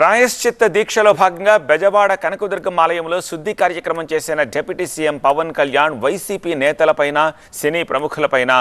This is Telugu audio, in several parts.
ప్రాయశ్చిత్త దీక్షలో భాగంగా బెజవాడ కనకదుర్గం ఆలయంలో శుద్ధి కార్యక్రమం చేసిన డిప్యూటీ సీఎం పవన్ కళ్యాణ్ వైసీపీ నేతలపైన సినీ ప్రముఖులపైన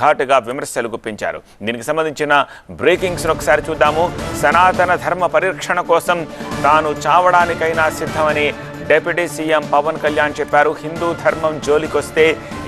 ఘాటుగా విమర్శలు గుప్పించారు. దీనికి సంబంధించిన బ్రేకింగ్స్ను ఒకసారి చూద్దాము. సనాతన ధర్మ పరిరక్షణ కోసం తాను చావడానికైనా సిద్ధమని డిప్యూటీ సీఎం పవన్ కళ్యాణ్ చెప్పారు. హిందూ ధర్మం జోలికొస్తే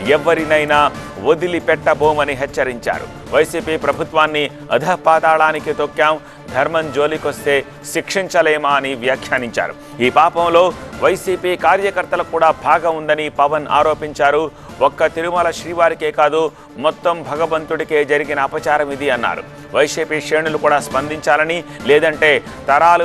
ఎవరినైనా వదిలిపెట్టబోమని హెచ్చరించారు. వైసీపీ ప్రభుత్వాన్ని అధపాతాళానికి తొక్కాం ధర్మం జోలికొస్తే శిక్షించలేమా అని వ్యాఖ్యానించారు. ఈ పాపంలో వైసీపీ కార్యకర్తలకు కూడా భాగం ఉందని పవన్ ఆరోపించారు. ఒక్క తిరుమల శ్రీవారికే కాదు మొత్తం భగవంతుడికే జరిగిన అపచారం ఇది అన్నారు. వైసీపీ శ్రేణులు కూడా స్పందించాలని లేదంటే తరాలు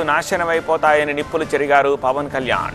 నాశనమైపోతాయని నిప్పులు చెరిగారు పవన్ కళ్యాణ్.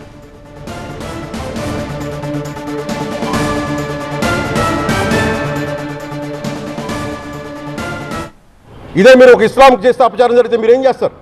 ఇదే మీరు ఒక ఇస్లాంకి చేస్తే అపచారం జరిగితే మీరు ఏం చేస్తారు?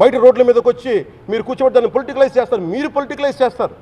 బయట రోడ్ల మీదకి వచ్చి మీరు కూర్చోబెట్టి దాన్ని పొలిటికలైజ్ చేస్తారు. మీరు పొలిటికలైజ్ చేస్తారు.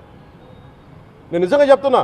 నేను నిజంగా చెప్తున్నా.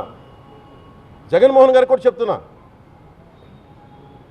జగన్మోహన్ గారికి కూడా చెప్తున్నా.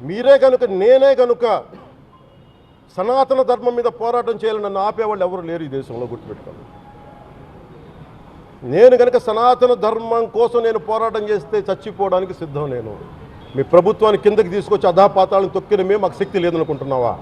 మీరే కనుక నేనే కనుక సనాతన ధర్మం మీద పోరాటం చేయాలని నన్ను ఆపేవాళ్ళు ఎవరు లేరు ఈ దేశంలో గుర్తుపెట్టుకోండి. నేను కనుక సనాతన ధర్మం కోసం నేను పోరాటం చేస్తే చచ్చిపోవడానికి సిద్ధం నేను. మీ ప్రభుత్వాన్ని కిందకి తీసుకొచ్చి అధాపాతాలను తొక్కిన మేము మాకు శక్తి లేదనుకుంటున్నావా?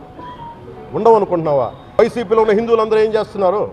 ఉండవనుకుంటున్నావా? వైసీపీలో ఉన్న హిందువులందరూ ఏం చేస్తున్నారు?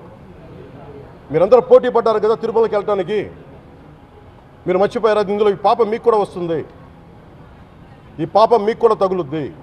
మీరందరూ పోటీ పడ్డారు కదా తిరుమలకి వెళ్ళటానికి. మీరు మర్చిపోయారు? అది ఇందులో ఈ పాపం మీకు కూడా వస్తుంది. ఈ పాపం మీకు కూడా తగులుద్ది.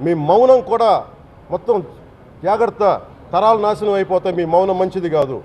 మీ మౌనం కూడా మొత్తం జాగ్రత్త తరాలు నాశనం అయిపోతాయి. మీ మౌనం మంచిది కాదు.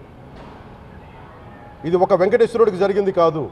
ఇది ఒక వెంకటేశ్వరుడికి జరిగింది కాదు.